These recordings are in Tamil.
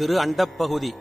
திரு அண்டப்பகுதி.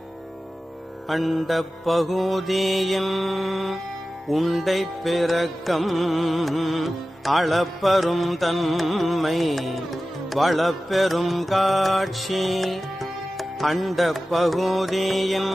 அண்டப்பகுதியின் உண்டை பிறக்கம் அளப்பெரும் தன்மை வளப்பெரும் காட்சி. அண்டப்பகுதியின்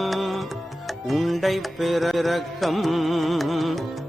உண்டை பிறக்கம்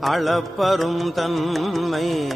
அளப்பரும் தன்மை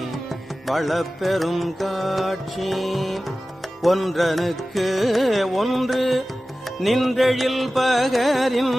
வளப்பெரும் காட்சி. ஒன்றனுக்கு ஒன்று நின்றெழில் பகரின்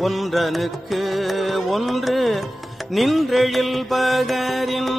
ஒன்றனுக்கு ஒன்று நின்றெழில் பகரின்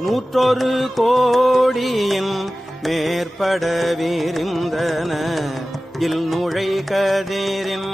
நூற்றொரு கோடியின் மேற்பட விரிந்தன இல் நுழை கதிரின்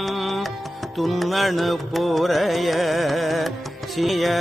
துண்ணணு பூரைய சியா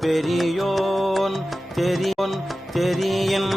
பெரியோன் தெரியோன் தெரியன்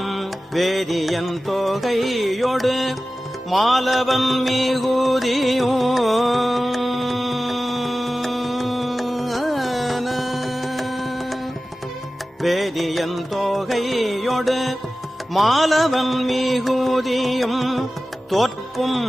வேதியன் தொகையோடு மாலவன் மிகுதியும். வேதியன் தொகையோடு மாலவன் மிகுதியும் தோற்பும்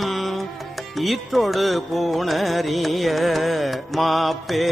ஈற்றொடு பூணறிய மாப்பேரூழியும்.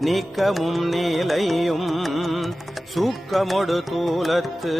நீக்கமும் நீலையும் சூக்கமொடு தூலத்து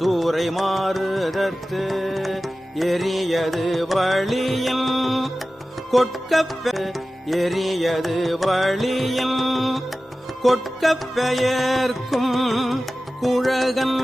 சூறை மாறுதத்து எரியது வழியும். கொட்கப்ப எரியது வழியும். கொட்கப்பெயர்க்கும் குழகன்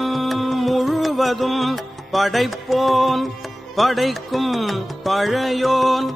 முழுவதும் படைப்போன் படைக்கும் பழையோன்.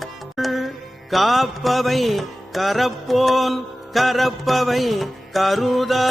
காப்பவை கரப்போன் கரப்பவை கருதா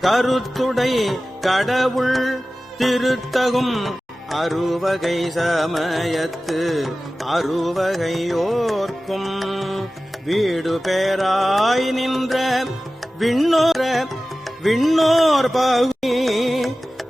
கருத்துடை கடவுள் திருத்தகும். அறுவகை சமயத்து அறுவகையோர்க்கும் வீடு பேராய் நின்ற விண்ணோர விண்ணோர் பகுதி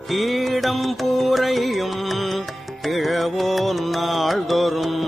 கீடம் பூரையும் கிழவோன் நாள்தோறும்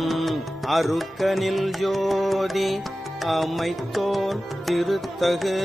அருக்கனில் ஜோதி அமைத்தோர் திருத்தகு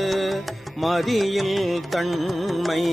மதியில் தன்மை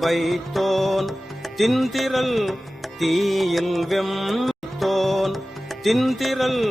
வைத்தோன். தின்திரல் தீயில் வெம்தோன் தின்திரல்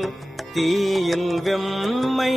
தீயில் வெம்மை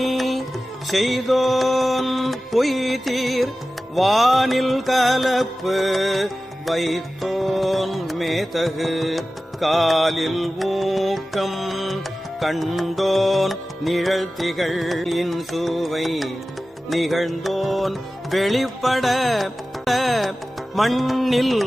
செய்தோன். பொய்தீர் வானில் கலப்பு வைத்தோன் மேதகு காலில் ஊக்கம் கண்டோன் நிழல் திகழ் சூவை நிகழ்ந்தோன் வெளிப்பட மண்ணில்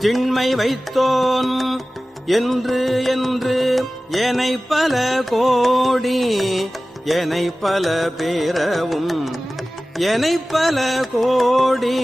திண்மை வைத்தோன் என்று என்று எனை பல கோடி எனை பல பேரவும் எனை பல கோடி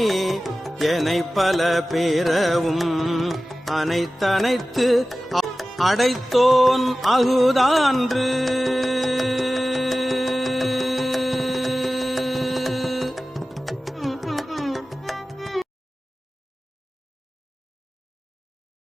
எனை பல பேரவும் அனைத்தனைத்து அடைத்தோன் அகுதான்று.